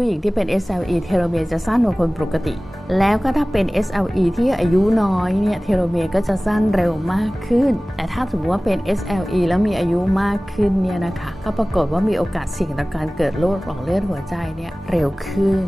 ผู้หญิงที่เป็น SLE เทโลเมียร์จะสั้นกว่าคนปกติ แล้วก็ถ้าเป็น SLE ที่อายุน้อยเนี่ยเทโลเมียร์ก็จะสั้นเร็วมากขึ้น แต่ถ้าสมมติว่าเป็น SLE แล้วมีอายุมากขึ้นเนี่ยนะคะ ก็ปรากฏว่ามีโอกาสเสี่ยงต่อการเกิดโรคหลอดเลือดหัวใจเนี่ยเร็วขึ้น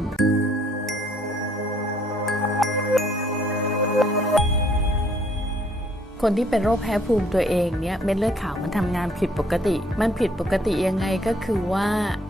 คนที่เป็นโรคแพ้ภูมิตัวเองเนี่ยเม็ดเลือดขาวมันทำงานผิดปกติ มันผิดปกติยังไงก็คือว่า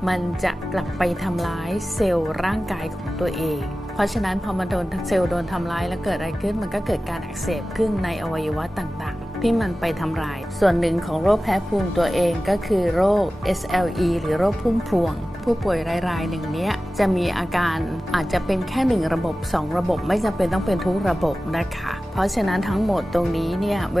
มันจะกลับไปทำร้ายเซลล์ร่างกายของตัวเอง เพราะฉะนั้นพอมาโดนเซลล์โดนทำร้ายแล้วเกิดอะไรขึ้นมันก็เกิดการอักเสบขึ้นในอวัยวะต่างๆ ที่มันไปทำลาย ส่วนหนึ่งของโรคแพ้ภูมิตัวเองก็คือโรค SLE หรือโรคพุ่มพวงผู้ป่วยรายๆหนึ่งเนี้ยจะมีอาการอาจจะเป็นแค่หนึ่งระบบ 2 ระบบไม่จำเป็นต้องเป็นทุกระบบนะคะเพราะฉะนั้นทั้งหมดตรงนี้เนี่ยเว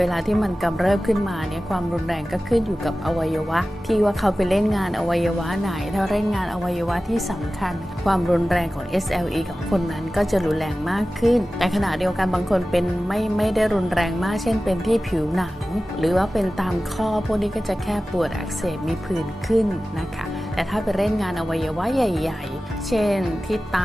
ลาที่มันกำเริบขึ้นมาเนี่ยความรุนแรงก็ขึ้นอยู่กับอวัยวะ ที่ว่าเขาไปเล่นงานอวัยวะไหน ถ้าเล่นงานอวัยวะที่สำคัญ ความรุนแรงของ SLE ของคนนั้นก็จะรุนแรงมากขึ้น แต่ขณะเดียวกันบางคนเป็นไม่ไม่ได้รุนแรงมาก เช่นเป็นที่ผิวหนัง หรือว่าเป็นตามข้อพวกนี้ก็จะแค่ปวดอักเสบมีผื่นขึ้นนะคะ แต่ถ้าไปเล่นงานอวัยวะใหญ่ ๆ เช่น ที่ไต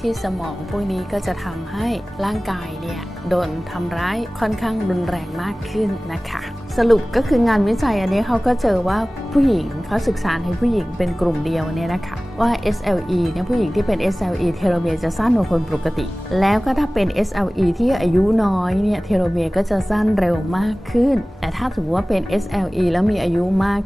ที่สมองพวกนี้ก็จะทำให้ร่างกายเนี่ยโดนทำร้ายค่อนข้างรุนแรงมากขึ้นนะคะ สรุปก็คืองานวิจัยอันนี้เขาก็เจอว่าผู้หญิงเขาศึกษาให้ผู้หญิงเป็นกลุ่มเดียวเนี่ยนะคะว่า SLE เนี่ยผู้หญิงที่เป็น SLE เทโลเมียร์จะสั้นกว่าคนปกติ แล้วก็ถ้าเป็น SLE ที่อายุน้อยเนี่ยเทโลเมียร์ก็จะสั้นเร็วมากขึ้น แต่ถ้าสมมติว่าเป็น SLE แล้วมีอายุมาก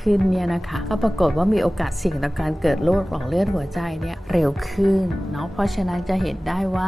ขึ้นเนี่ยนะคะก็ปรากฏว่ามีโอกาสเสี่ยงต่อการเกิดโรคหลอดเลือดหัวใจเนี่ยเร็วขึ้นเนาะเพราะฉะนั้นจะเห็นได้ว่า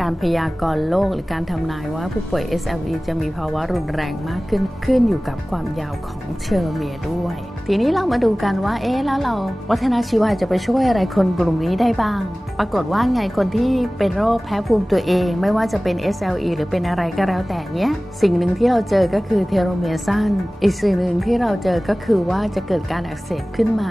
การพยากรณ์โรคหรือการทำนายว่าผู้ป่วย SLE จะมีภาวะรุนแรงมากขึ้นขึ้นอยู่กับความยาวของเทโลเมียร์ด้วย ทีนี้เรามาดูกันว่าเอ๊ะแล้วเราวัฒนาชีวะจะไปช่วยอะไรคนกลุ่มนี้ได้บ้าง ปรากฏว่าไงคนที่เป็นโรคแพ้ภูมิตัวเอง ไม่ว่าจะเป็น SLE หรือเป็นอะไรก็แล้วแต่เนี้ยสิ่งหนึ่งที่เราเจอก็คือเทโลเมียร์สั้น อีกสิ่งหนึ่งที่เราเจอก็คือว่าจะเกิดการอักเสบขึ้นมา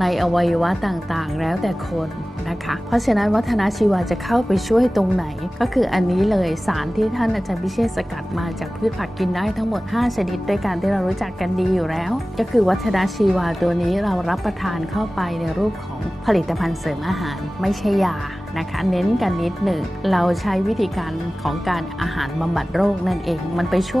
ในอวัยวะต่างๆ แล้วแต่คนนะคะเพราะฉะนั้นวัฒนาชีวะจะเข้าไปช่วยตรงไหน ก็คืออันนี้เลยสารที่ท่านอาจารย์พิเชษสกัดมาจากพืชผักกินได้ทั้งหมด 5 ชนิดด้วยกันที่เรารู้จักกันดีอยู่แล้ว ก็คือวัฒนาชีวาตัวนี้เรารับประทานเข้าไปในรูปของผลิตภัณฑ์เสริมอาหาร ไม่ใช่ยานะคะ เน้นกันนิดหนึ่ง เราใช้วิธีการของการอาหารบำบัดโรคนั่นเอง มันไปช่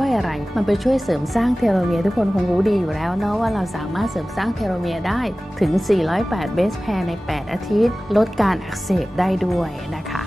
วยอะไร มันไปช่วยเสริมสร้างเทโลเมียร์ทุกคนคงรู้ดีอยู่แล้วเนาะว่าเราสามารถเสริมสร้างเทโลเมียร์ได้ถึง 408 เบสแพร์ใน 8 อาทิตย์ ลดการอักเสบได้ด้วยนะคะ